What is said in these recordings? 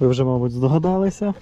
Ви вже, мабуть, здогадалися,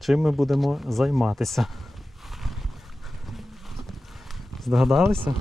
чим ми будемо займатися. Здогадалися?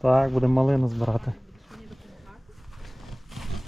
Так, будемо малину збирати.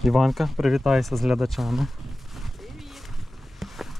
Іванка, привітайся з глядачами.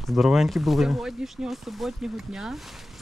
Здоровенькі були. Сьогоднішнього суботнього дня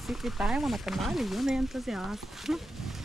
всіх вітаємо на каналі Юний ентузіаст.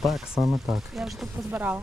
Так, саме так. Я вже тут позбирала.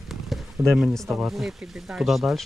Де мені ставати? Туди далі?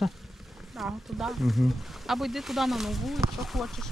Так, туди. Угу. Або йди туди на нову, якщо хочеш.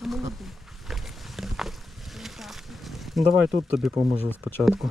На молоду. Ну давай тут тобі поможу спочатку.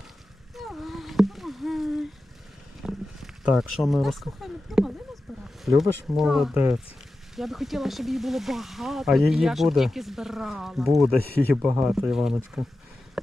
Так, що ми розк... Слухай, малину збирати. Любиш? Молодець. Я би хотіла, щоб її було багато, А і я буде? щоб тільки збирала. Буде її багато, Іваночка.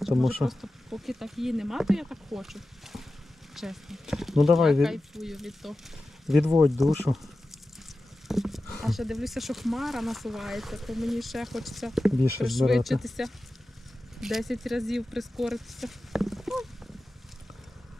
Тому Може, що. просто поки так її нема, то я так хочу. Чесно. Ну давай я від... кайфую від того. Відводь душу. А ще дивлюся, що хмара насувається, то мені ще хочеться Більше пришвидшитися. 10 разів прискоритися.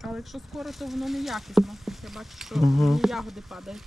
Але якщо скоро, то воно не якісно. Я бачу, що і ягоди падають.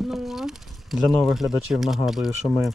Ну, Для нових глядачів нагадую, що ми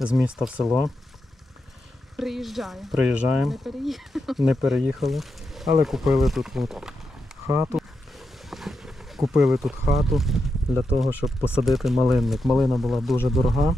з міста в село приїжджає. приїжджаємо, Не переїхав. не переїхали, але купили тут от хату. Купили тут хату для того, щоб посадити малинник. Малина була дуже дорога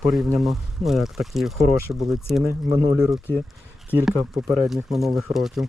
порівняно. Ну як такі хороші були ціни минулі роки, кілька попередніх минулих років.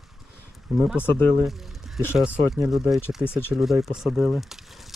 І ми посадили і ще сотні людей чи тисячі людей посадили.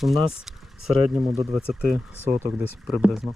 У нас в середньому до 20 соток десь приблизно.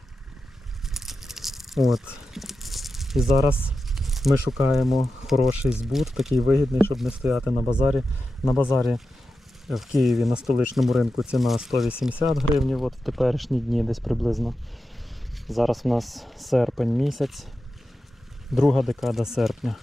От. І зараз ми шукаємо хороший збут, такий вигідний, щоб не стояти на базарі. На базарі в Києві на столичному ринку ціна 180 гривень, от в теперішні дні десь приблизно. Зараз у нас серпень місяць, друга декада серпня.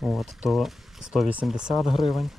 От, то 180 гривень.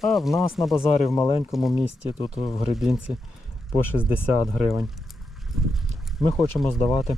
А в нас на базарі в маленькому місті, тут в Гребінці, по 60 гривень. Ми хочемо здавати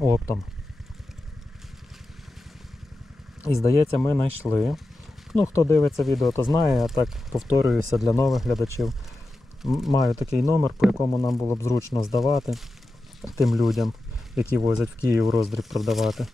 оптом. І здається, ми знайшли. Ну, хто дивиться відео, то знає, я так повторююся для нових глядачів. Маю такий номер, по якому нам було б зручно здавати тим людям, які возять в Київ роздріб продавати.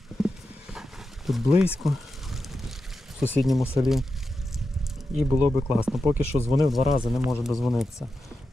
Тут близько, в сусідньому селі. І було би класно. Поки що дзвонив два рази, не можу дозвонитися.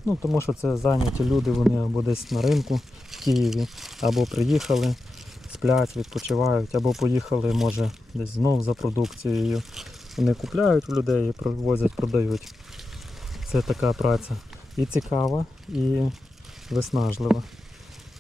Ну, тому що це зайняті люди, вони або десь на ринку в Києві, або приїхали, сплять, відпочивають, або поїхали, може, десь знов за продукцією. Вони купляють у людей привозять, продають. Це така праця і цікава, і виснажлива,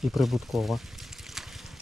і прибуткова.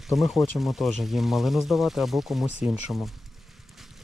То ми хочемо теж їм малину здавати або комусь іншому.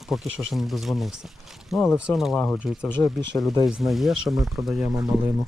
Поки що ще не дозвонився. Ну, але все налагоджується. Вже більше людей знає, що ми продаємо малину.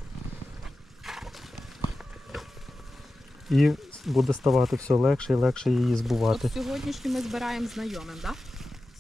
І буде ставати все легше і легше її збувати. От сьогоднішню ми збираємо знайомим, так?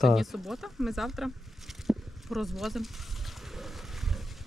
Сьогодні Так. субота, ми завтра розвозимо.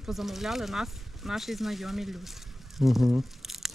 Позамовляли нас наші знайомі люди. Угу.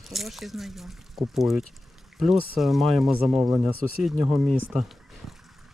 Хороші знайомі. Купують. Плюс е, маємо замовлення сусіднього міста.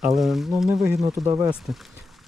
Але ну, невигідно туди везти.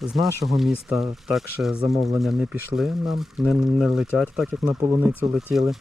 З нашого міста так ще замовлення не пішли нам, не, не летять так, як на полуницю летіли.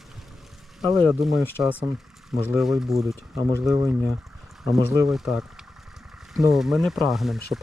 Але я думаю, з часом можливо і будуть, а можливо і ні. А можливо і так. Ну, ми не прагнемо, щоб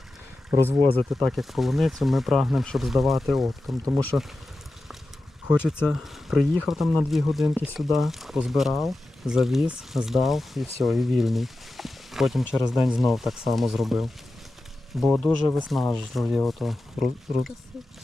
розвозити так, як полуницю, ми прагнемо, щоб здавати оптом. Тому що хочеться, приїхав там на дві годинки сюди, позбирав, завіз, здав і все, і вільний. Потім через день знов так само зробив. Бо дуже виснажує ото. ру- ру-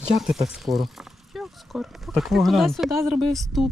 Як ти так скоро? Як скоро? Так Ти туди-сюди зробив ступ.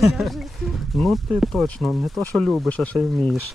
Ну ти точно, не то що любиш, а ще й вмієш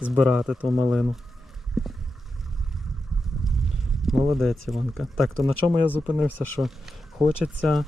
збирати ту малину. Молодець, Іванка. Так, то на чому я зупинився, що хочеться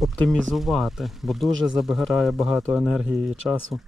оптимізувати, бо дуже забирає багато енергії і часу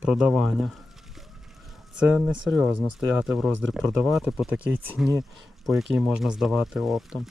продавання. Це не серйозно стояти в роздріб продавати по такій ціні, по якій можна здавати оптом.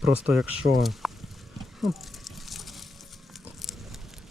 Просто якщо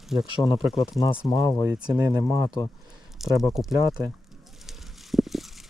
Якщо, наприклад, в нас мало і ціни нема, то треба купляти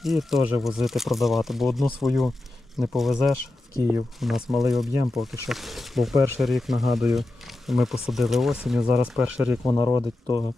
і теж возити продавати. Бо одну свою не повезеш в Київ. У нас малий об'єм поки що. Бо в перший рік, нагадую, ми посадили осінню, зараз перший рік вона родить, то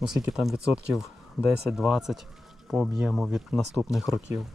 ну, скільки там відсотків 10-20 по об'єму від наступних років.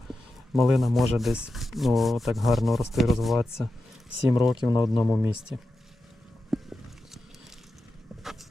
Малина може десь ну, так гарно рости і розвиватися 7 років на одному місці.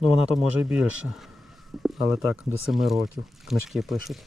Ну, вона то може і більше. Але так, до 7 років книжки пишуть.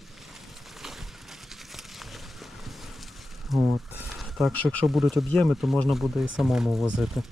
От. Так що, якщо будуть об'єми, то можна буде і самому возити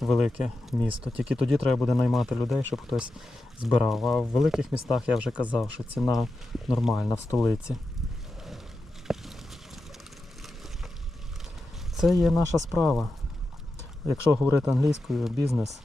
велике місто. Тільки тоді треба буде наймати людей, щоб хтось збирав. А в великих містах я вже казав, що ціна нормальна в столиці. Це є наша справа. Якщо говорити англійською, бізнес.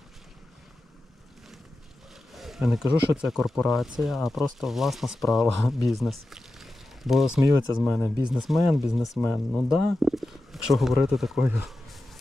Я не кажу, що це корпорація, а просто власна справа, бізнес. Бо сміються з мене бізнесмен, бізнесмен. Ну да, якщо говорити такою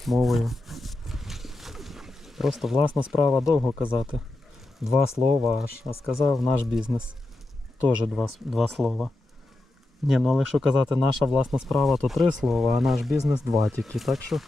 мовою. Просто власна справа довго казати. Два слова аж, а сказав наш бізнес. Теж два, два слова. Ні, ну але якщо казати наша власна справа, то три слова, а наш бізнес два тільки. Так що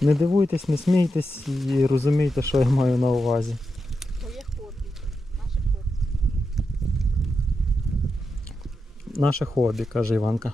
не дивуйтесь, не смійтесь і розумійте, що я маю на увазі. Твоє хобі. Наше хобі. Наше хобі, каже Іванка.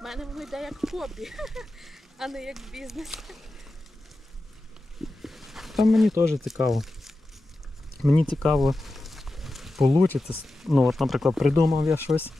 У мене воно йде як хобі, а не як бізнес. Та мені теж цікаво. Мені цікаво, получиться. Ну, от, наприклад, придумав я щось,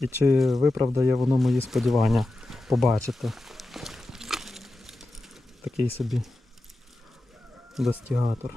і чи виправдає воно мої сподівання побачити. Такий собі достігатор.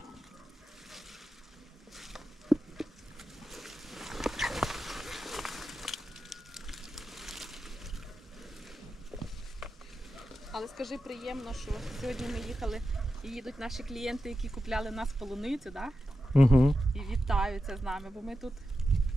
Але скажи приємно, що сьогодні ми їхали і їдуть наші клієнти, які купляли нас полуницю, да? Угу. і вітаються з нами, бо ми тут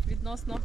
відносно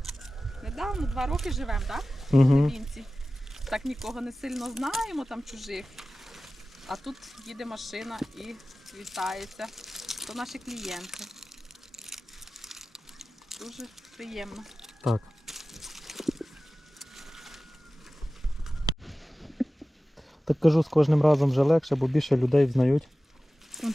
недавно, два роки живемо, так? В Угу. Вінці. Так нікого не сильно знаємо там чужих. А тут їде машина і вітається. То наші клієнти. Дуже приємно. Так. Кажу, з кожним разом вже легше, бо більше людей взнають,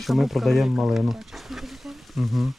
що ми продаємо малину. Угу.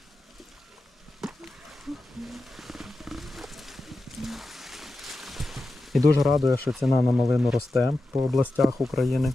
І дуже радує, що ціна на малину росте по областях України.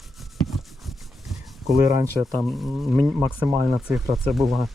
Коли раніше там м, максимальна цифра це була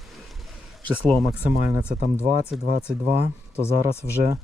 число максимальне це там 20-22, то зараз вже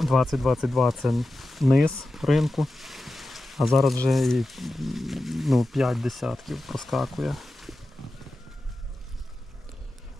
20-22 це низ ринку, а зараз вже і ну, 5 десятків проскакує.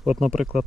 От, наприклад,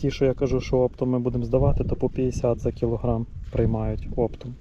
ті, що я кажу, що оптом ми будемо здавати, то по 50 за кілограм приймають оптом.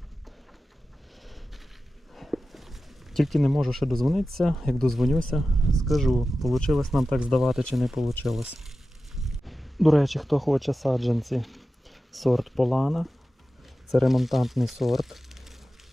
Тільки не можу ще дозвонитися, як дозвонюся, скажу, вийшло нам так здавати чи не вийшло. До речі, хто хоче саджанці, сорт Полана. Це ремонтантний сорт.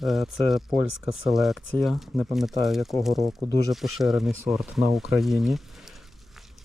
Е, Це польська селекція, не пам'ятаю якого року, дуже поширений сорт на Україні.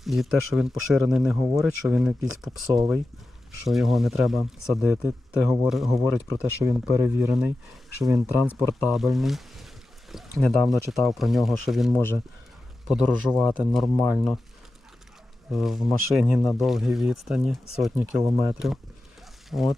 І те, що він поширений, не говорить, що він якийсь попсовий, що його не треба садити. Те говорить, про те, що він перевірений, що він транспортабельний. Недавно читав про нього, що він може подорожувати нормально е, в машині на довгій відстані, сотні кілометрів. От.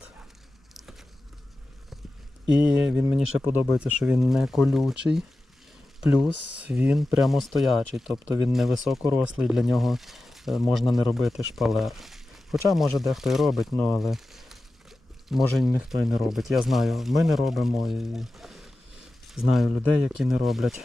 І він мені ще подобається, що він не колючий, плюс він прямостоячий, тобто він не високорослий, для нього е, можна не робити шпалер. Хоча може дехто і робить, ну але може ніхто і не робить. Я знаю, ми не робимо і знаю людей, які не роблять.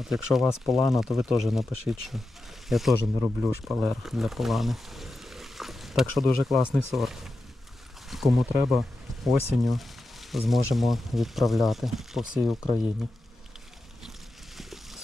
От, якщо у вас полана, то ви теж напишіть, що я теж не роблю шпалер для полани. Так що дуже класний сорт. Кому треба, осінню зможемо відправляти по всій Україні.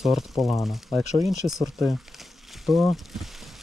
Сорт Полана. А якщо інші сорти, то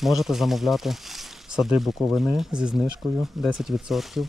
можете замовляти сади Буковини зі знижкою 10%.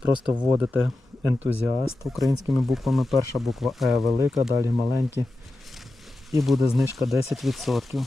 Просто вводите ентузіаст українськими буквами. Перша буква Е велика, далі маленькі. І буде знижка 10%.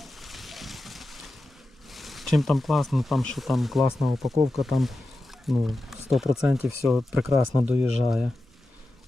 Чим там класно, там що там класна упаковка, там ну, 100% все прекрасно доїжджає.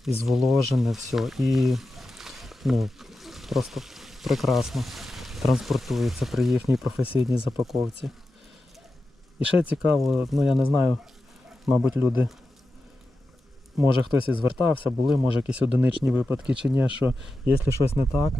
І зволожене все. І ну, просто прекрасно транспортується при їхній професійній запаковці. І ще цікаво, ну я не знаю, мабуть, люди, може хтось і звертався, були, може якісь одиничні випадки чи ні, що якщо щось не так,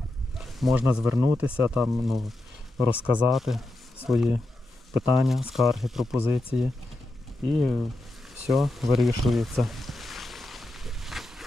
можна звернутися, там, ну, розказати свої питання, скарги, пропозиції. І все вирішується.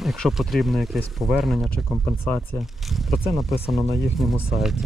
Якщо потрібно якесь повернення чи компенсація, про це написано на їхньому сайті.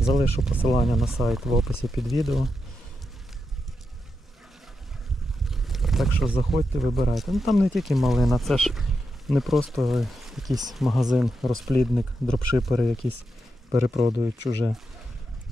Залишу посилання на сайт в описі під відео. Так що заходьте, вибирайте. Ну там не тільки малина, це ж не просто якийсь магазин, розплідник, дропшипери якісь перепродають чуже.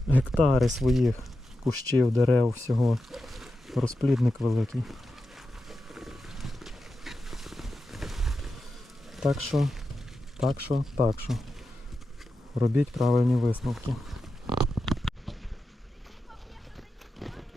Гектари своїх кущів, дерев, всього. Розплідник великий. Так що, так що, так що. Робіть правильні висновки.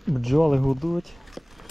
Бджоли гудуть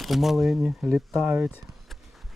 у малині, літають.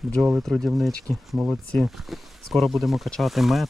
Бджоли трудівнички, молодці. Скоро будемо качати мед.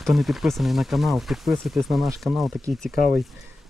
Хто не підписаний на канал, підписуйтесь на наш канал, такий цікавий,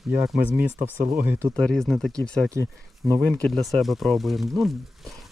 як ми з міста в село, і тут різні такі всякі новинки для себе пробуємо. Ну,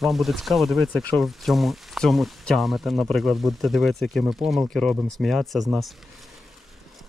вам буде цікаво дивитися, якщо ви в цьому, в цьому тямите, наприклад, будете дивитися, які ми помилки робимо, сміятися з нас.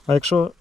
А якщо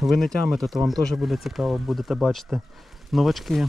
ви не тямите, то вам теж буде цікаво, будете бачити новачки,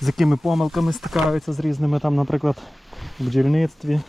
з якими помилками стикаються з різними там, наприклад, в бджільництві,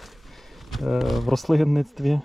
е, в рослинництві,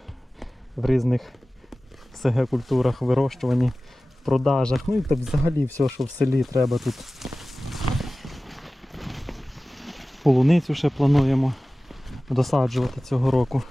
в різних СГ-культурах, вирощуванні, продажах. Ну і так взагалі все, що в селі треба тут. Полуницю ще плануємо досаджувати цього року.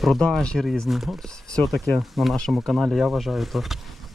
Продажі різні. От все таке на нашому каналі, я вважаю, то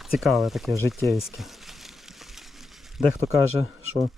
цікаве таке життєйське. Дехто каже, що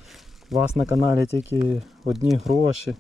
у вас на каналі тільки одні гроші.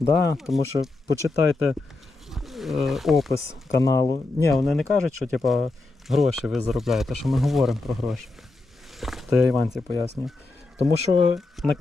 Да, тому що почитайте е, опис каналу. Ні, вони не кажуть, що типа, гроші ви заробляєте, що ми говоримо про гроші. То я Іванці пояснюю. Тому що на,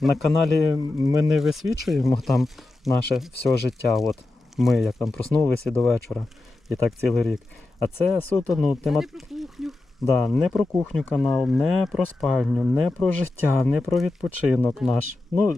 на каналі ми не висвічуємо там наше все життя. От ми як там проснулися до вечора і так цілий рік. А це суто ну, тема... Не про кухню. Да, не про кухню канал, не про спальню, не про життя, не про відпочинок наш. Ну,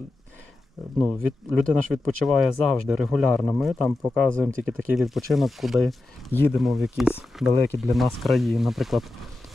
ну, від, людина ж відпочиває завжди, регулярно. Ми там показуємо тільки такий відпочинок, куди їдемо в якісь далекі для нас краї. Наприклад,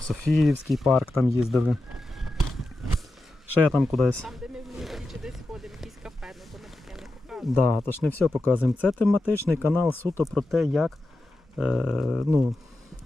в Софіївський парк там їздили. Ще там кудись. Там, де ми чи десь ходимо, якісь кафе, ну то ми таке не показуємо. Да, тож не все показуємо. Це тематичний канал суто про те, як е, ну,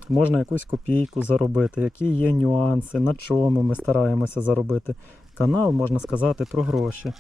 можна якусь копійку заробити, які є нюанси, на чому ми стараємося заробити. Канал, можна сказати, про гроші.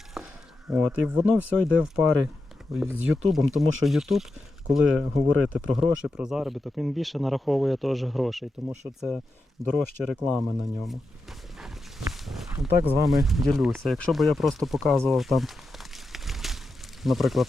От, і воно все йде в парі з Ютубом, тому що Ютуб, коли говорити про гроші, про заробіток, він більше нараховує теж грошей, тому що це дорожче реклами на ньому. Так з вами ділюся. Якщо б я просто показував там наприклад,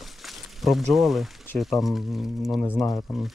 про бджоли, чи там, ну не знаю, там,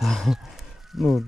ну,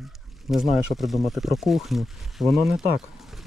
не знаю, що придумати про кухню, воно не так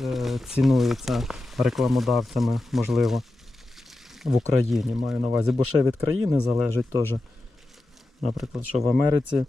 е, цінується рекламодавцями, можливо, в Україні маю на увазі, бо ще від країни залежить теж. Наприклад, що в Америці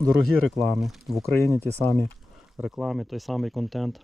дорогі реклами, в Україні ті самі реклами, той самий контент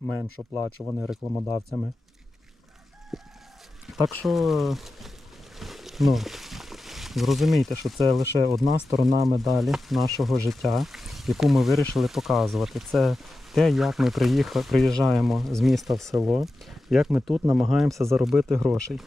менш оплачуваний рекламодавцями. Так що, ну, зрозумійте, що це лише одна сторона медалі нашого життя, яку ми вирішили показувати. Це те, як ми приїжджаємо з міста в село, як ми тут намагаємося заробити грошей.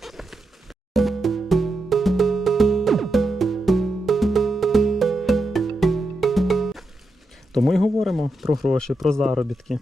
Тому й говоримо про гроші, про заробітки,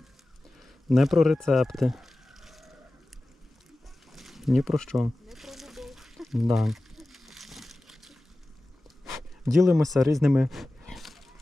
не про рецепти. Ні про що. Не про любов. Да. Ділимося різними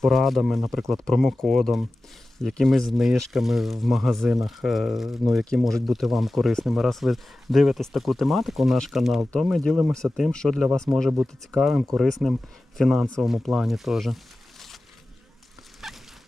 порадами, наприклад, промокодом, якимись знижками в магазинах, е, ну, які можуть бути вам корисними. Раз ви дивитесь таку тематику, наш канал, то ми ділимося тим, що для вас може бути цікавим, корисним в фінансовому плані теж.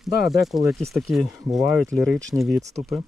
Да, деколи якісь такі бувають ліричні відступи.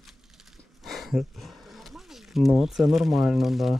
Нормально. Ну, це нормально, так. Да.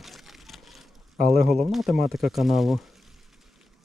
Але головна тематика каналу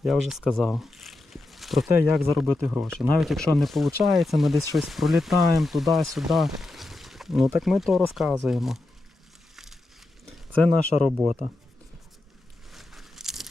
я вже сказав. Про те, як заробити гроші. Навіть якщо не виходить, ми десь щось пролітаємо туди-сюди. Ну так ми то розказуємо. Це наша робота.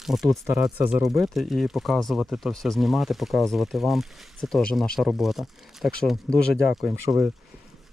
Отут старатися заробити і показувати то все, знімати, показувати вам. Це теж наша робота. Так що дуже дякуємо, що ви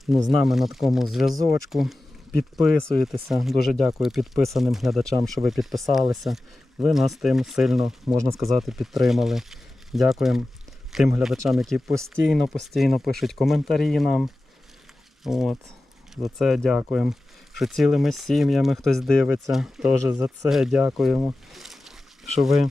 ну, з нами на такому зв'язочку. Підписуєтеся. Дуже дякую підписаним глядачам, що ви підписалися. Ви нас тим сильно, можна сказати, підтримали. Дякуємо тим глядачам, які постійно, постійно пишуть коментарі нам. От. За це дякуємо. Що цілими сім'ями хтось дивиться. Теж за це дякуємо. Що ви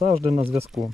завжди на зв'язку.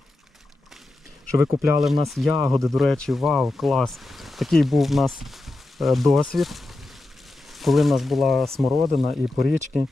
Що ви купляли в нас ягоди, до речі, вау, клас. Такий був в нас е, досвід, коли в нас була смородина і порічки.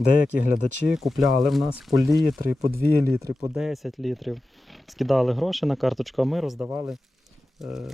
Деякі глядачі купляли в нас по літри, по 2 літри, по 10 літрів. Скидали гроші на карточку, а ми роздавали е,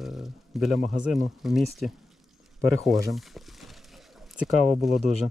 біля магазину в місті перехожим. Цікаво було дуже.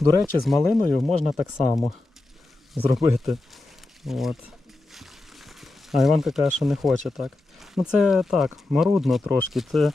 До речі, з малиною можна так само зробити. От. А Іванка каже, що не хоче так. Ну це так, марудно трошки. Це,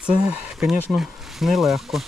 це звісно, нелегко.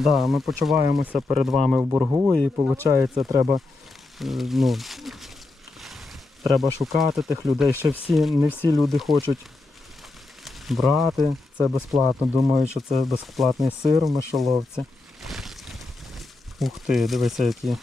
Да, ми почуваємося перед вами в боргу і виходить, треба, е, ну, треба шукати тих людей. Ще всі, не всі люди хочуть брати це безплатно. Думають, що це безплатний сир в мишоловці. Ух ти, дивися, які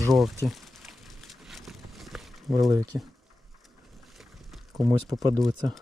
жовті. Великі. Комусь попадуться.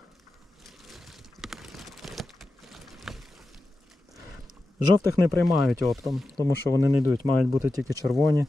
Жовтих не приймають оптом, тому що вони не йдуть, мають бути тільки червоні,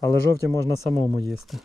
але жовті можна самому їсти.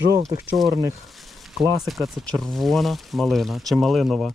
Жовтих, чорних. Класика це червона малина чи малинова.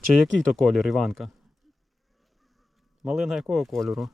Чи який то колір, Іванка? Малина якого кольору?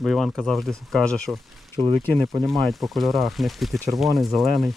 Бо Іванка завжди каже, що чоловіки не розуміють по кольорах, в них тільки червоний, зелений.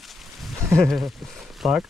так?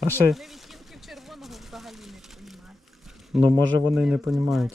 А ще, Вони відтінків червоного взагалі не розуміють. Ну може вони не розуміють.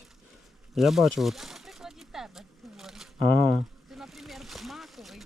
Я бачу, от, Я, на прикладі тебе говорю. а, Ти, наприклад, маковий,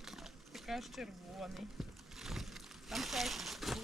ти кажеш червоний. Там ще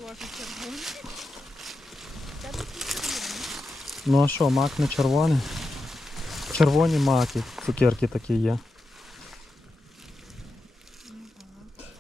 ложі червоний. Тебе всі червоні. ну а що, мак не червоний? Червоні маки, цукерки такі є.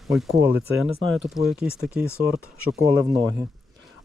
Ой, колиться. Я не знаю, тут якийсь такий сорт, що коле в ноги.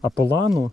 А полану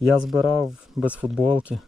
я збирав без футболки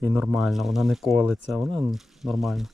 і нормально, вона не колиться, вона нормальна.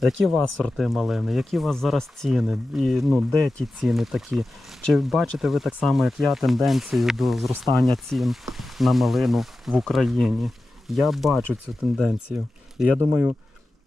Які у вас сорти малини? Які у вас зараз ціни? І ну, де ті ціни такі? Чи бачите ви так само, як я, тенденцію до зростання цін на малину в Україні? Я бачу цю тенденцію. І я думаю,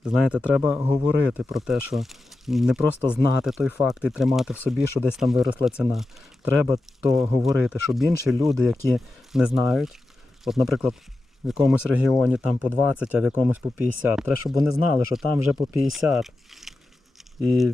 знаєте, треба говорити про те, що не просто знати той факт і тримати в собі, що десь там виросла ціна. Треба то говорити, щоб інші люди, які не знають, от, наприклад, в якомусь регіоні там по 20, а в якомусь по 50. Треба, щоб вони знали, що там вже по 50. І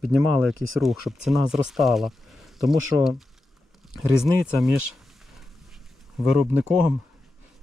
піднімали якийсь рух, щоб ціна зростала. Тому що різниця між виробником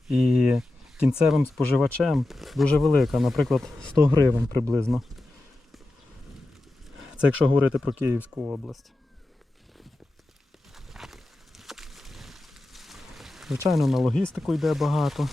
і кінцевим споживачем дуже велика, наприклад, 100 гривень приблизно. Це якщо говорити про Київську область. Звичайно, на логістику йде багато.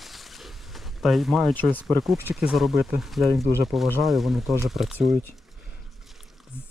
Та й мають щось перекупщики заробити. Я їх дуже поважаю, вони теж працюють.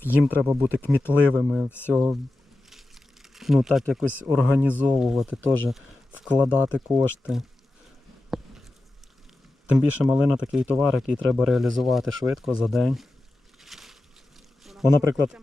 Їм треба бути кмітливими, все ну, так якось організовувати, теж вкладати кошти. Тим більше малина такий товар, який треба реалізувати швидко за день. О, наприклад,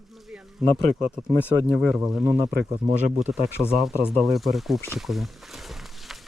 Наприклад, от ми сьогодні вирвали. Ну, наприклад, може бути так, що завтра здали перекупщикові.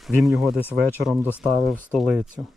Він його десь вечором доставив в столицю.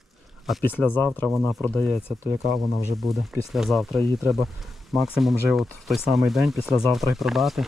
А післязавтра вона продається, то яка вона вже буде післязавтра? Її треба максимум вже от в той самий день, післязавтра й продати.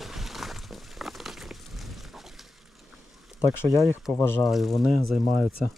Так що я їх поважаю, вони займаються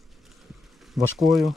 важкою,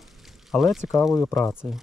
але цікавою працею.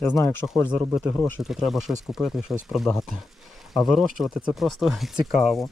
Я знаю, якщо хочеш заробити гроші, то треба щось купити і щось продати. А вирощувати це просто цікаво.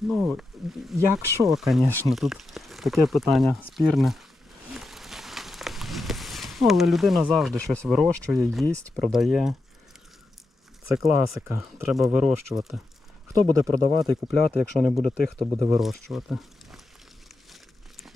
Ну, якщо, звісно, тут таке питання спірне. Ну, але людина завжди щось вирощує, їсть, продає. Це класика, треба вирощувати. Хто буде продавати і купляти, якщо не буде тих, хто буде вирощувати?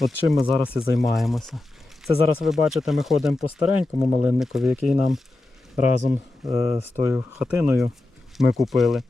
От чим ми зараз і займаємося. Це зараз ви бачите, ми ходимо по старенькому малинникові, який нам разом е, з тою хатиною ми купили.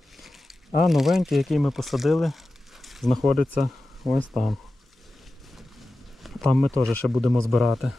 А новенький, який ми посадили, знаходиться ось там. Там ми теж ще будемо збирати.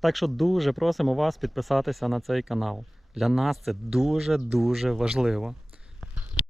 Так що дуже просимо вас підписатися на цей канал. Для нас це дуже-дуже важливо.